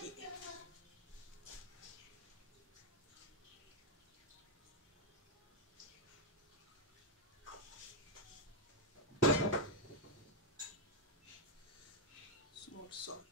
Jackie. Some.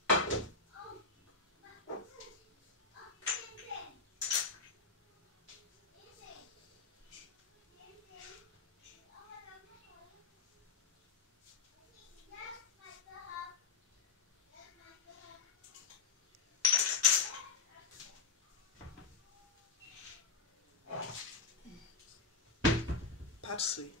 part 3.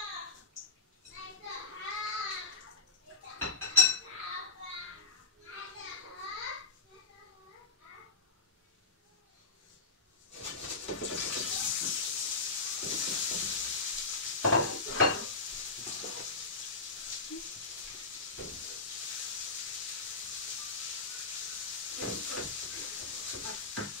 あっ。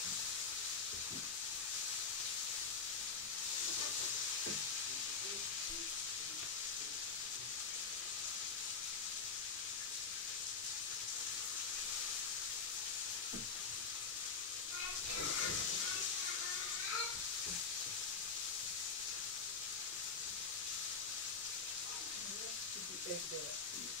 です。